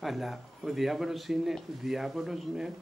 Αλλά ο διάβολος είναι διάβολος με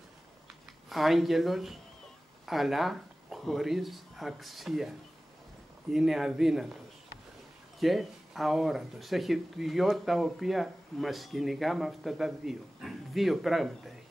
άγγελος, αλλά χωρίς αξία. Είναι αδύνατος και αόρατος. Έχει δυο τα οποία μας κυνηγά με αυτά τα δύο. Δύο πράγματα έχει.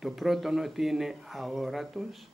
Το πρώτο ότι είναι αόρατος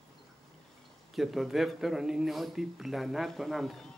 και το δεύτερο είναι ότι πλανά τον άνθρωπο.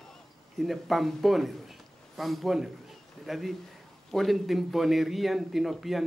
Είναι παμπώνερος, παμπώνερος. Δηλαδή όλη την πονηρία την οποία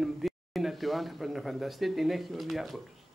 δίνεται ο άνθρωπος να φανταστεί την έχει ο διάβολος.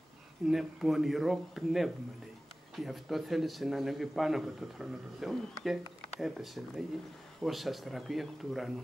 Είναι πονηρό πνεύμα λέει. Γι' αυτό θέλησε να ανέβει πάνω από το θρόνο του Θεού και έπεσε λέγει ως αστραπή εκ του ουρανού.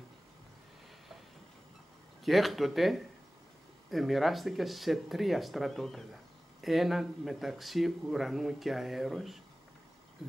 Και έκτοτε εμοιράστηκε σε τρία στρατόπεδα. Έναν μεταξύ ουρανού και αέρος,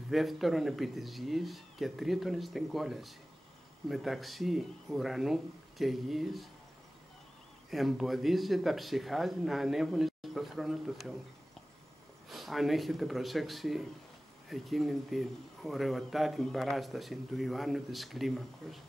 δεύτερον επί της γης και τρίτον στην κόλαση. Μεταξύ ουρανού και γης εμποδίζει τα ψυχάς να ανέβουν στο θρόνο του Θεού. Αν έχετε προσέξει εκείνη την ωραιοτά την παράσταση του Ιωάννου της Κλίμακος,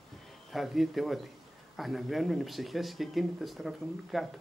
θα δείτε ότι αναβαίνουν οι ψυχές και εκείνοι τα στραφούν κάτω.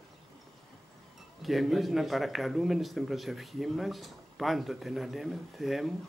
Και εμείς να παρακαλούμε στην προσευχή μας πάντοτε να λέμε Θεέ μου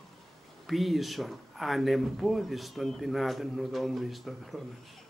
ποιησον ανεμπόδιστον την άδενοδό μου εις τον χρόνο σου.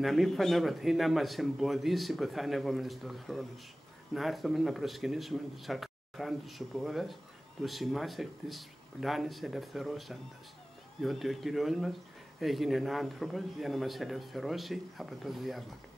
Να μην φανερωθεί να μας εμποδίσει που θα ανέβουμε στον χρόνο σου. Να έρθουμε να προσκυνήσουμε τους ακράντους σου πόδας, τους ημάς εκ της πλάνης ελευθερώσαντας. Διότι ο Κύριος μας έγινε ένα άνθρωπος για να μας ελευθερώσει από το διάβολο.